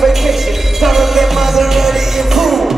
vacation. Time to let Maserati improve.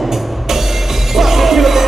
Prosecute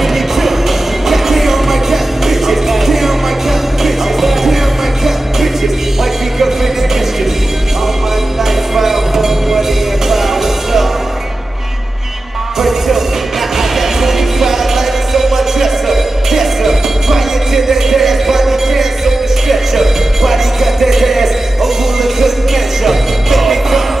get that body dance on the stretcher. Body got that ass, a ruler couldn't measure. Make me come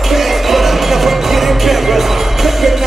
I.